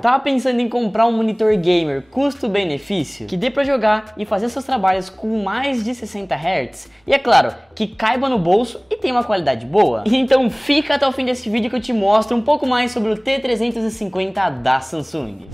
Tá pensando em comprar um monitor gamer custo-benefício que dê para jogar e fazer seus trabalhos com mais de 60 Hz? E é claro, que caiba no bolso e tenha uma qualidade boa? Então fica até o fim desse vídeo que eu te mostro um pouco mais sobre o T350 da Samsung.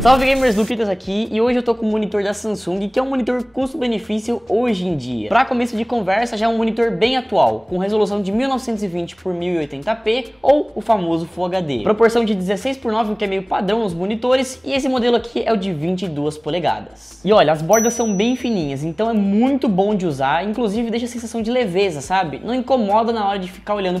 Salve gamers, Luquitas aqui e hoje eu tô com o monitor da Samsung que é um monitor custo-benefício hoje em dia. Para começo de conversa já é um monitor bem atual, com resolução de 1920 por 1080p ou o famoso Full HD. Proporção de 16 por 9, o que é meio padrão nos monitores, e esse modelo aqui é o de 22 polegadas. E olha, as bordas são bem fininhas, então é muito bom de usar, inclusive deixa a sensação de leveza, sabe? Não incomoda na hora de ficar olhando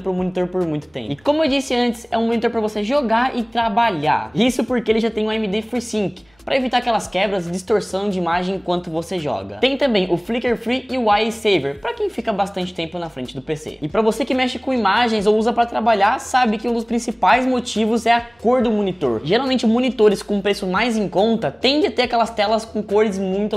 pro monitor por muito tempo. E como eu disse antes, é um monitor para você jogar e trabalhar. Isso porque ele já tem um AMD FreeSync FreeSync, para evitar aquelas quebras e distorção de imagem enquanto você joga. Tem também o Flicker Free e o Eye Saver, para quem fica bastante tempo na frente do PC. E para você que mexe com imagens ou usa para trabalhar, sabe que um dos principais motivos é a cor do monitor. Geralmente monitores com preço mais em conta tendem a ter aquelas telas com cores muito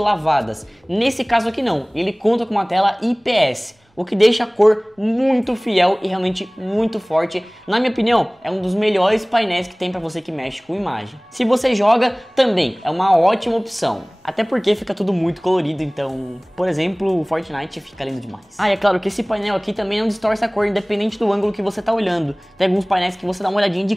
lavadas. Nesse caso aqui não, ele conta com uma tela IPS o que deixa a cor muito fiel e realmente muito forte. Na minha opinião, é um dos melhores painéis que tem para você que mexe com imagem. Se você joga, também é uma ótima opção. Até porque fica tudo muito colorido, então, por exemplo, o Fortnite fica lindo demais. Ah, e é claro que esse painel aqui também não distorce a cor, independente do ângulo que você tá olhando. Tem alguns painéis que você dá uma olhadinha de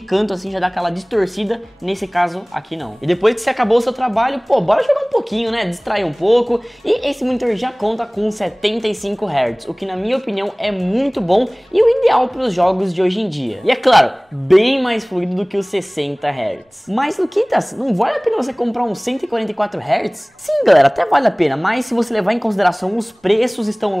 canto, assim, já dá aquela distorcida, nesse caso aqui não. E depois que você acabou o seu trabalho, pô, bora jogar um pouquinho, né, distrair um pouco. E esse monitor já conta com 75 Hz, o que na minha opinião é muito bom e o ideal para os jogos de hoje em dia. E é claro, bem mais fluido do que os 60 Hz. Mas, Luquitas, não vale a pena você comprar um 144 Hz? Sim, galera, até vale a pena, mas se você levar em consideração os preços estão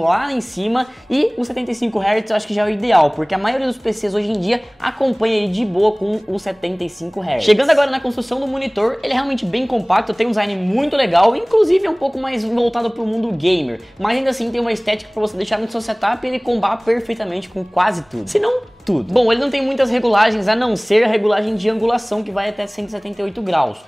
lá em cima e os 75 Hz eu acho que já é o ideal, porque a maioria dos PCs hoje em dia acompanha ele de boa com os 75 Hz. Chegando agora na construção do monitor, ele é realmente bem compacto, tem um design muito legal, inclusive é um pouco mais voltado para o mundo gamer, mas ainda assim tem uma estética para você deixar no seu setup e ele combar perfeitamente com quase tudo. Se não, tudo. Bom, ele não tem muitas regulagens, a não ser a regulagem de angulação, que vai até 178 graus.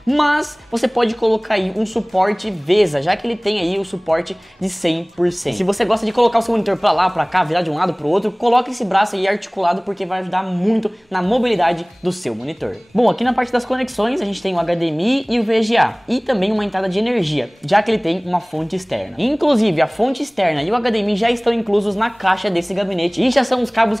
Mas você pode colocar aí um suporte VESA, já que ele tem aí o suporte de 100%. Se você gosta de colocar o seu monitor para lá, para cá, virar de um lado para o outro, coloque esse braço aí articulado porque vai ajudar muito na mobilidade do seu monitor. Bom, aqui na parte das conexões a gente tem o HDMI e o VGA e também uma entrada de energia, já que ele tem uma fonte externa. Inclusive, a fonte externa e o HDMI já estão inclusos na caixa desse gabinete e já são os cabos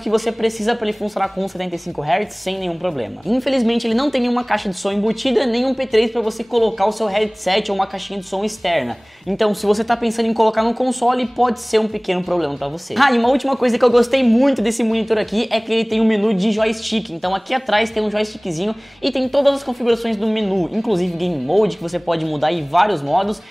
que você precisa precisa para ele funcionar com 75 Hz sem nenhum problema. Infelizmente ele não tem nenhuma caixa de som embutida, nem um P3 para você colocar o seu headset ou uma caixinha de som externa. Então se você está pensando em colocar no console, pode ser um pequeno problema para você. Ah, e uma última coisa que eu gostei muito desse monitor aqui é que ele tem um menu de joystick. Então aqui atrás tem um joystickzinho e tem todas as configurações do menu, inclusive Game Mode que você pode mudar em vários modos.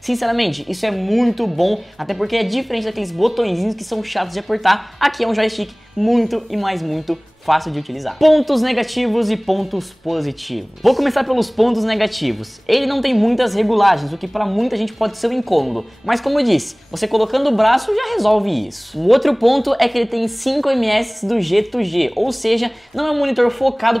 Sinceramente, isso é muito bom, até porque é diferente daqueles botõezinhos que são chatos de apertar. Aqui é um joystick muito e mais muito fácil de utilizar. Pontos negativos e pontos positivos. Vou começar pelos pontos negativos. Ele não tem muitas regulagens, o que para muita gente pode ser um incômodo, mas como eu disse, você colocando o braço já resolve isso. O outro ponto é que ele tem 5 ms do G2G, ou seja, não é um monitor focado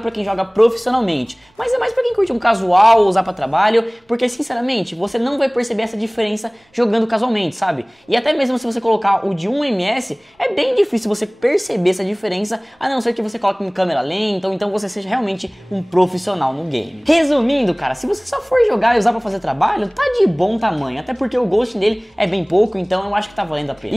para quem joga profissionalmente, mas é mais para quem curte um casual, usar para trabalho, porque sinceramente, você não vai perceber essa diferença jogando casualmente, sabe? E até mesmo se você colocar o de 1 ms, é bem difícil você perceber essa diferença, a não ser que você você coloque em câmera lenta, ou então você seja realmente um profissional no game. Resumindo, cara, se você só for jogar e usar para fazer trabalho, tá de bom tamanho, até porque o ghosting dele é bem pouco, então eu acho que tá valendo a pena.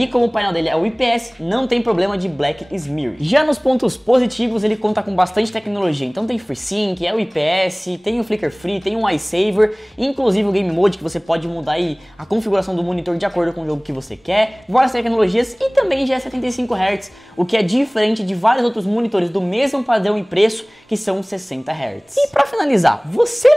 E como o painel dele é o IPS, não tem problema de black smear. Já nos pontos positivos, ele conta com bastante tecnologia, então tem FreeSync, é o IPS, tem o Flicker Free, tem um iSaver, inclusive o Game Mode que você pode mudar aí a configuração do monitor de acordo com o jogo que você quer, várias tecnologias e também já é 75 Hz, o que é diferente de vários outros monitores do mesmo padrão e preço que são 60 Hz. E para finalizar, você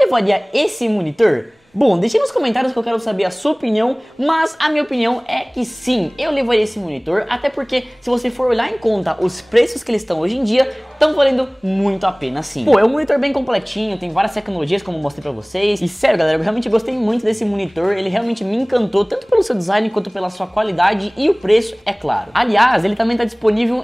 levaria esse monitor? Bom, deixe nos comentários que eu quero saber a sua opinião, mas a minha opinião é que sim, eu levaria esse monitor, até porque se você for olhar em conta os preços que eles estão hoje em dia, estão valendo muito a pena sim. Pô, é um monitor bem completinho, tem várias tecnologias como eu mostrei pra vocês, e sério galera, eu realmente gostei muito desse monitor, ele realmente me encantou, tanto pelo seu design quanto pela sua qualidade e o preço, é claro. Aliás, ele também está disponível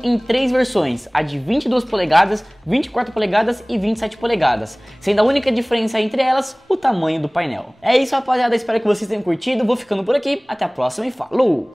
em três versões, a de 22 polegadas, 24 polegadas e 27 polegadas, sendo a única diferença entre elas o tamanho do painel. É isso, rapaziada. Espero que vocês tenham curtido. Vou ficando por aqui. Até a próxima e falou!